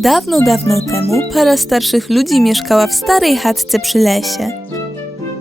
Dawno, dawno temu para starszych ludzi mieszkała w starej chatce przy lesie.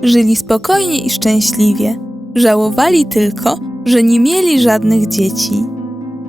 Żyli spokojnie i szczęśliwie. Żałowali tylko, że nie mieli żadnych dzieci.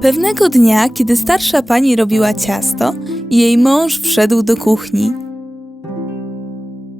Pewnego dnia, kiedy starsza pani robiła ciasto, jej mąż wszedł do kuchni.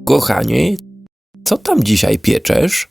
Kochanie, co tam dzisiaj pieczesz?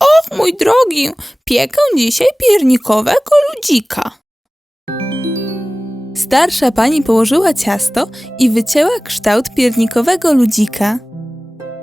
Och, mój drogi, piekę dzisiaj piernikowego ludzika. Starsza pani położyła ciasto i wycięła kształt piernikowego ludzika.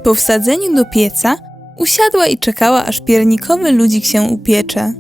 Po wsadzeniu do pieca usiadła i czekała, aż piernikowy ludzik się upiecze.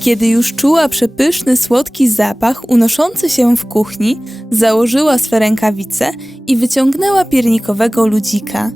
Kiedy już czuła przepyszny, słodki zapach unoszący się w kuchni, założyła swe rękawice i wyciągnęła piernikowego ludzika.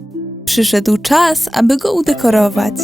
Przyszedł czas, aby go udekorować.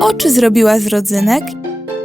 Oczy zrobiła z rodzynek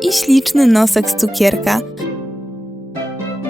i śliczny nosek z cukierka.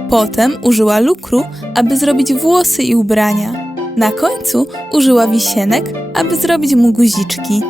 Potem użyła lukru, aby zrobić włosy i ubrania. Na końcu użyła wisienek, aby zrobić mu guziczki.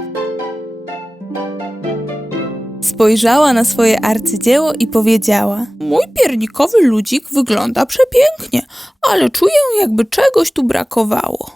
Spojrzała na swoje arcydzieło i powiedziała: Mój piernikowy ludzik wygląda przepięknie, ale czuję, jakby czegoś tu brakowało.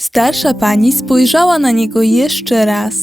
Starsza pani spojrzała na niego jeszcze raz.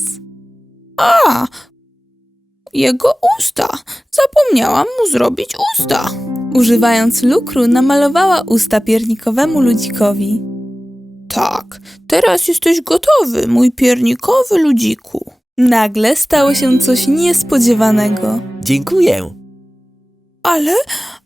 A, jego usta. Zapomniałam mu zrobić usta. Używając lukru, namalowała usta piernikowemu ludzikowi. Tak, teraz jesteś gotowy, mój piernikowy ludziku. Nagle stało się coś niespodziewanego. Dziękuję. Ale,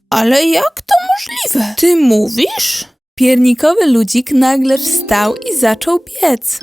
ale jak to możliwe? Ty mówisz? Piernikowy ludzik nagle wstał i zaczął biec.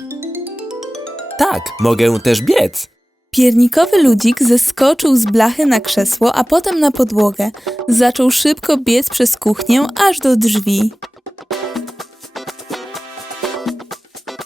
Tak, mogę też biec. Piernikowy ludzik zeskoczył z blachy na krzesło, a potem na podłogę. Zaczął szybko biec przez kuchnię aż do drzwi.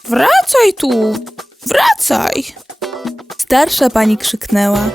Wracaj tu! Wracaj! Starsza pani krzyknęła.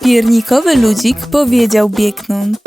Piernikowy ludzik powiedział biegnąc.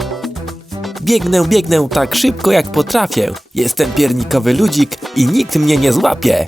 Biegnę, biegnę tak szybko jak potrafię. Jestem piernikowy ludzik i nikt mnie nie złapie.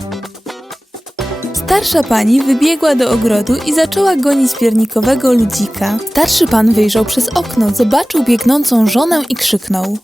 Starsza pani wybiegła do ogrodu i zaczęła gonić piernikowego ludzika. Starszy pan wyjrzał przez okno, zobaczył biegnącą żonę i krzyknął.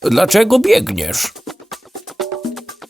Dlaczego biegniesz?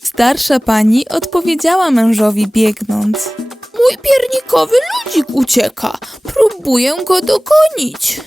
Starsza pani odpowiedziała mężowi biegnąc. Mój piernikowy ludzik ucieka. Próbuję go dogonić.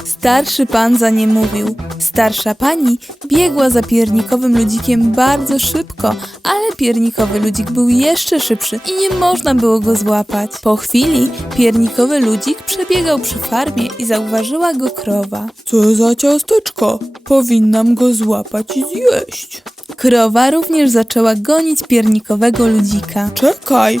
Starszy pan za nie mówił. Starsza pani biegła za piernikowym ludzikiem bardzo szybko, ale piernikowy ludzik był jeszcze szybszy i nie można było go złapać. Po chwili piernikowy ludzik przebiegał przy farmie i zauważyła go krowa. Co za ciasteczko? Powinnam go złapać i zjeść. Krowa również zaczęła gonić piernikowego ludzika. Czekaj,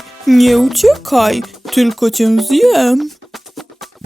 nie uciekaj, tylko cię zjem.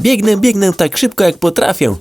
Biegnę, biegnę tak szybko jak potrafię.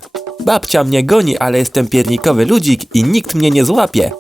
Babcia mnie goni, ale jestem piernikowy ludzik i nikt mnie nie złapie.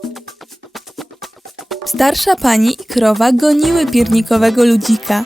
Starsza pani i krowa goniły piernikowego ludzika.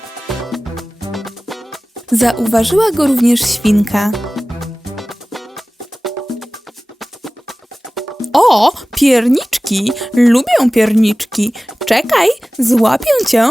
Zauważyła go również świnka. O, pierniczki! Lubię pierniczki. Czekaj, złapię cię.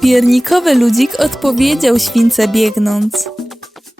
Piernikowy ludzik odpowiedział śwince biegnąc.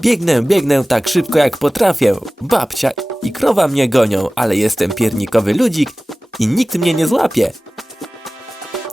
Biegnę, biegnę tak szybko jak potrafię. Babcia i krowa mnie gonią, ale jestem piernikowy ludzik i nikt mnie nie złapie.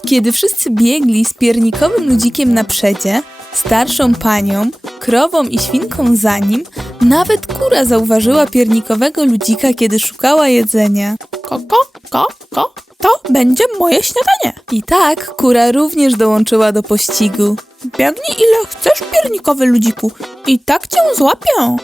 Kiedy wszyscy biegli z piernikowym ludzikiem na przedzie, starszą panią, krową i świnką za nim, nawet kura zauważyła piernikowego ludzika, kiedy szukała jedzenia. Ko, ko, ko, ko, to będzie moje śniadanie. I tak kura również dołączyła do pościgu. Biegnij ile chcesz, piernikowy ludziku, i tak cię złapię.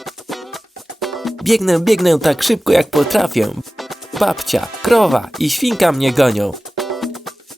Biegnę, biegnę tak szybko jak potrafię. Babcia, krowa i świnka mnie gonią.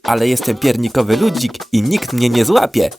Ale jestem piernikowy ludzik i nikt mnie nie złapie.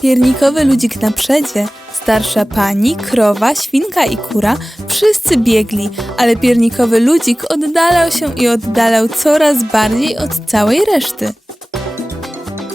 Piernikowy ludzik na przedzie, starsza pani, krowa, świnka i kura wszyscy biegli, ale piernikowy ludzik oddalał się i oddalał coraz bardziej od całej reszty.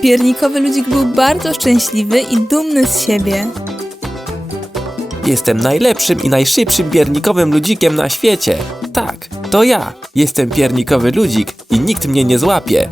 Piernikowy ludzik był bardzo szczęśliwy i dumny z siebie. Jestem najlepszym i najszybszym piernikowym ludzikiem na świecie. Tak, to ja. Jestem piernikowy ludzik i nikt mnie nie złapie.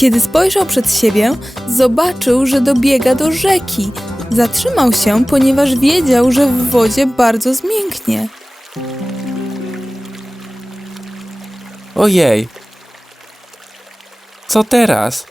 Kiedy spojrzał przed siebie, zobaczył, że dobiega do rzeki. Zatrzymał się, ponieważ wiedział, że w wodzie bardzo zmięknie. Ojej. Co teraz?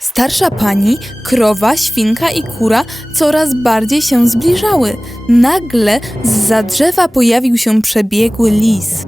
Starsza pani, krowa, świnka i kura coraz bardziej się zbliżały. Nagle z drzewa pojawił się przebiegły lis.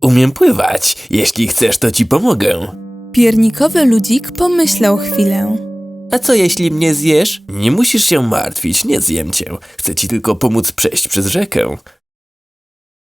Umiem pływać. Jeśli chcesz, to ci pomogę. Piernikowy ludzik pomyślał chwilę. A co jeśli mnie zjesz? Nie musisz się martwić, nie zjem cię. Chcę ci tylko pomóc przejść przez rzekę.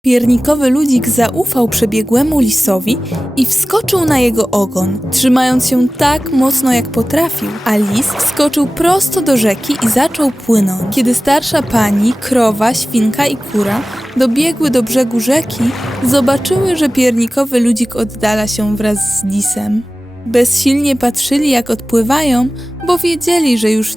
Piernikowy ludzik zaufał przebiegłemu lisowi i wskoczył na jego ogon, trzymając się tak mocno jak potrafił, a lis wskoczył prosto do rzeki i zaczął płynąć. Kiedy starsza pani, krowa, świnka i kura dobiegły do brzegu rzeki, zobaczyły, że piernikowy ludzik oddala się wraz z lisem. Bezsilnie patrzyli, jak odpływają, bo wiedzieli, że już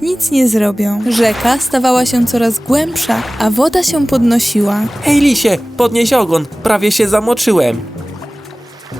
nic nie zrobią. Rzeka stawała się coraz głębsza, a woda się podnosiła. Hej, lisie, podnieś ogon, prawie się zamoczyłem.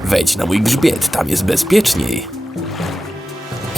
Wejdź na mój grzbiet, tam jest bezpieczniej.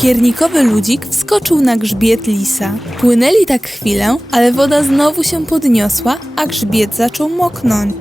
Piernikowy ludzik wskoczył na grzbiet lisa. Płynęli tak chwilę, ale woda znowu się podniosła, a grzbiet zaczął moknąć.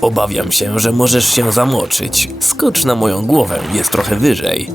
Obawiam się, że możesz się zamoczyć. Skocz na moją głowę, jest trochę wyżej.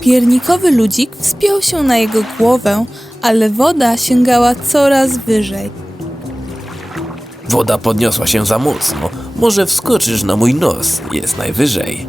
Piernikowy ludzik wspiął się na jego głowę, ale woda sięgała coraz wyżej. Woda podniosła się za mocno. Może wskoczysz na mój nos, jest najwyżej.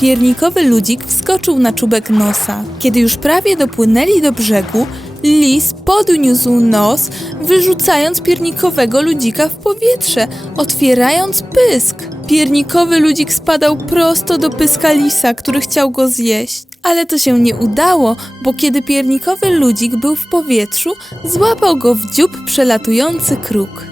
Piernikowy ludzik wskoczył na czubek nosa. Kiedy już prawie dopłynęli do brzegu, lis podniósł nos, wyrzucając piernikowego ludzika w powietrze, otwierając pysk. Piernikowy ludzik spadał prosto do pyska lisa, który chciał go zjeść. Ale to się nie udało, bo kiedy piernikowy ludzik był w powietrzu, złapał go w dziób przelatujący kruk.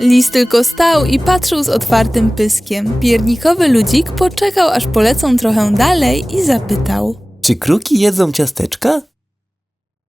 Lis tylko stał i patrzył z otwartym pyskiem. Piernikowy ludzik poczekał, aż polecą trochę dalej i zapytał. Czy kruki jedzą ciasteczka?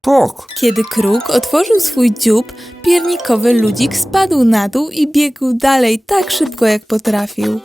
Tak. Kiedy kruk otworzył swój dziób, piernikowy ludzik spadł na dół i biegł dalej tak szybko, jak potrafił.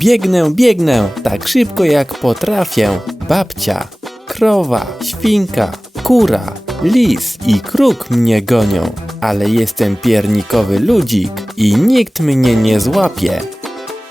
Biegnę, biegnę, tak szybko jak potrafię. Babcia, krowa, świnka, kura, lis i kruk mnie gonią. Ale jestem piernikowy ludzik i nikt mnie nie złapie.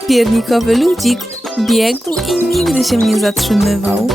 Piernikowy ludzik biegł i nigdy się nie zatrzymywał.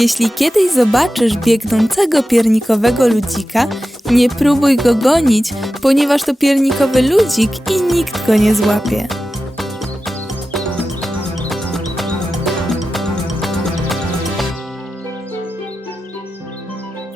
Jeśli kiedyś zobaczysz biegnącego piernikowego ludzika, nie próbuj go gonić, ponieważ to piernikowy ludzik i nikt go nie złapie.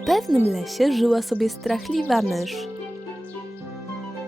W pewnym lesie żyła sobie strachliwa mysz.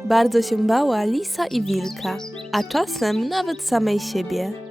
Bardzo się bała lisa i wilka, a czasem nawet samej siebie.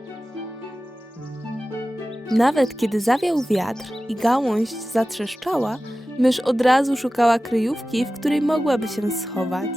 Nawet kiedy zawiał wiatr i gałąź zatrzeszczała, mysz od razu szukała kryjówki, w której mogłaby się schować.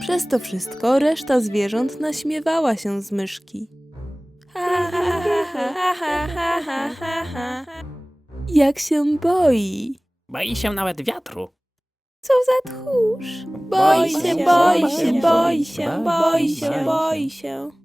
Przez to wszystko reszta zwierząt naśmiewała się z myszki. Ha, ha, ha, ha, Jak się boi! Boi się nawet wiatru. Co za tchórz! Boi się, boi się, boi się, boi się, boi się. Boi się.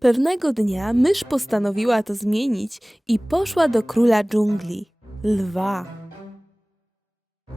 Pewnego dnia mysz postanowiła to zmienić i poszła do króla dżungli, lwa.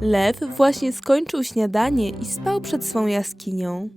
Lew właśnie skończył śniadanie i spał przed swą jaskinią.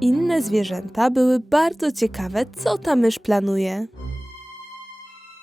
Inne zwierzęta były bardzo ciekawe, co ta mysz planuje.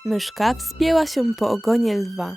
Myszka wspięła się po ogonie lwa.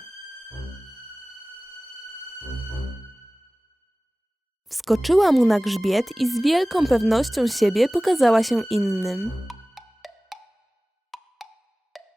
Wskoczyła mu na grzbiet i z wielką pewnością siebie pokazała się innym.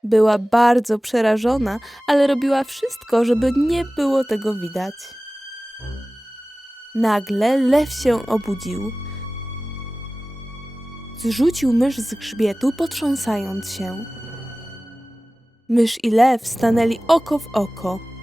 Była bardzo przerażona, ale robiła wszystko, żeby nie było tego widać. Nagle lew się obudził. Zrzucił mysz z grzbietu, potrząsając się. Mysz i lew stanęli oko w oko.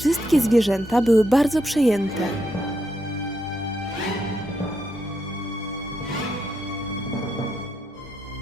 Wszystkie zwierzęta były bardzo przejęte.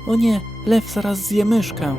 O nie, lew zaraz zje myszkę.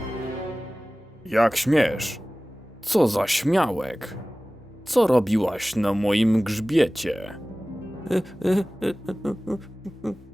Jak śmiesz? Co za śmiałek? Co robiłaś na moim grzbiecie?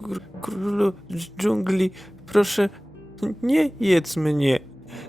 kr- Królu dżungli, proszę, nie jedz mnie.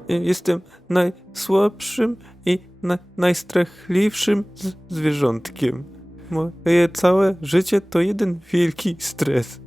Jestem najsłabszym i na, najstrachliwszym zwierzątkiem. Moje całe życie to jeden wielki stres.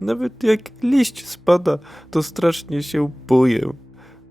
Nawet jak liść spada, to strasznie się boję.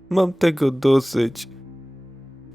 Mam tego dosyć.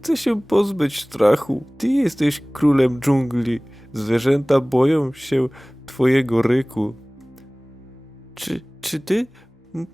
Chcę się pozbyć strachu. Ty jesteś królem dżungli. Zwierzęta boją się twojego ryku. Czy, czy ty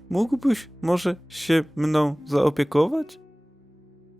mógłbyś może się mną zaopiekować?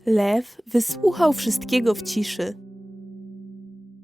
Lew wysłuchał wszystkiego w ciszy.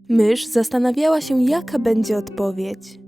Mysz zastanawiała się, jaka będzie odpowiedź.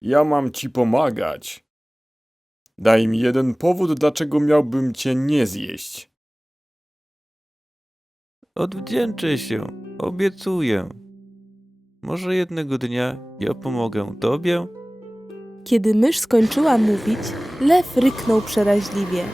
Ja mam ci pomagać. Daj mi jeden powód, dlaczego miałbym cię nie zjeść. Odwdzięczę się, obiecuję. Może jednego dnia ja pomogę tobie? Kiedy mysz skończyła mówić, lew ryknął przeraźliwie.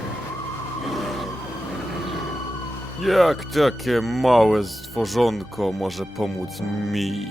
Jak takie małe stworzonko może pomóc mi?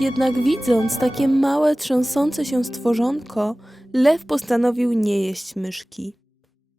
Jednak widząc takie małe, trzęsące się stworzonko, lew postanowił nie jeść myszki.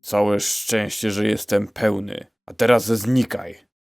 Całe szczęście, że jestem pełny. A teraz znikaj.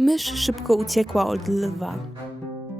Mysz szybko uciekła od lwa.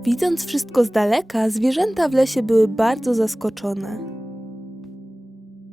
Widząc wszystko z daleka, zwierzęta w lesie były bardzo zaskoczone.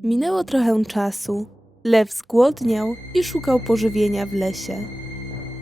Minęło trochę czasu. Lew zgłodniał i szukał pożywienia w lesie.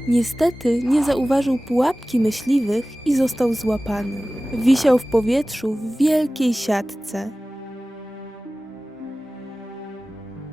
Niestety nie zauważył pułapki myśliwych i został złapany. Wisiał w powietrzu w wielkiej siatce.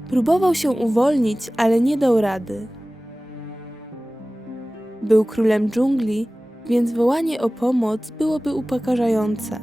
Próbował się uwolnić, ale nie dał rady. Był królem dżungli, więc wołanie o pomoc byłoby upokarzające.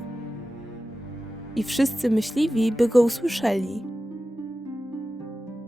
I wszyscy myśliwi by go usłyszeli.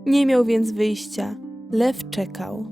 Nie miał więc wyjścia. Lew czekał.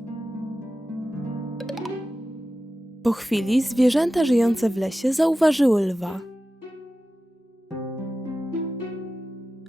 Po chwili zwierzęta żyjące w lesie zauważyły lwa.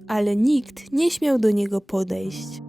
Ale nikt nie śmiał do niego podejść.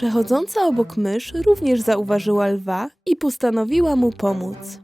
Przechodząca obok mysz również zauważyła lwa i postanowiła mu pomóc.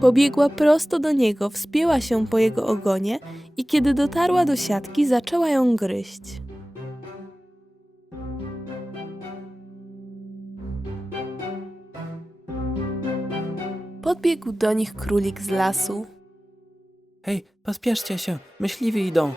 Pobiegła prosto do niego, wspięła się po jego ogonie i kiedy dotarła do siatki, zaczęła ją gryźć. Podbiegł do nich królik z lasu. Hej, pospieszcie się, myśliwi idą.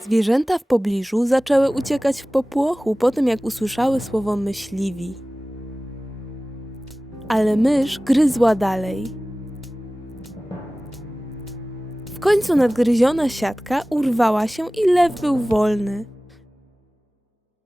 Zwierzęta w pobliżu zaczęły uciekać w popłochu po tym, jak usłyszały słowo myśliwi. Ale mysz gryzła dalej. W końcu nadgryziona siatka urwała się i lew był wolny.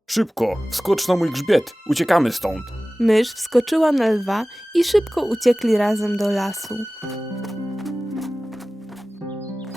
Szybko, wskocz na mój grzbiet. Uciekamy stąd. Mysz wskoczyła na lwa i szybko uciekli razem do lasu.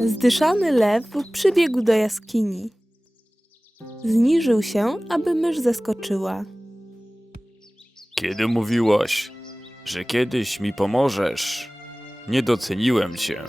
Zdyszany lew przybiegł do jaskini. Zniżył się, aby mysz zeskoczyła. Kiedy mówiłaś, że kiedyś mi pomożesz, nie doceniłem cię.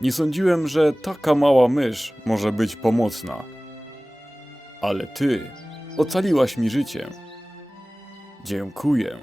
Nie sądziłem, że taka mała mysz może być pomocna. Ale ty ocaliłaś mi życie. Dziękuję.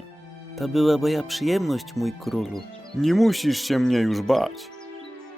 To była moja przyjemność, mój królu. Nie musisz się mnie już bać.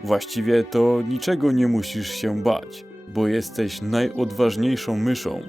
Właściwie to niczego nie musisz się bać, bo jesteś najodważniejszą myszą.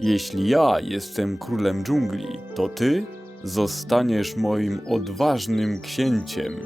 Jeśli ja jestem królem dżungli, to ty zostaniesz moim odważnym księciem.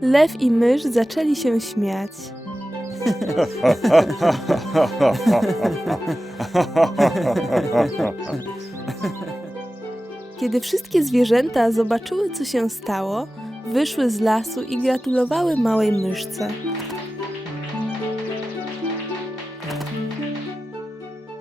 Lew i mysz zaczęli się śmiać. Kiedy wszystkie zwierzęta zobaczyły, co się stało, wyszły z lasu i gratulowały małej myszce.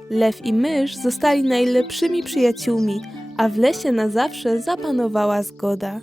Lew i mysz zostali najlepszymi przyjaciółmi, a w lesie na zawsze zapanowała zgoda.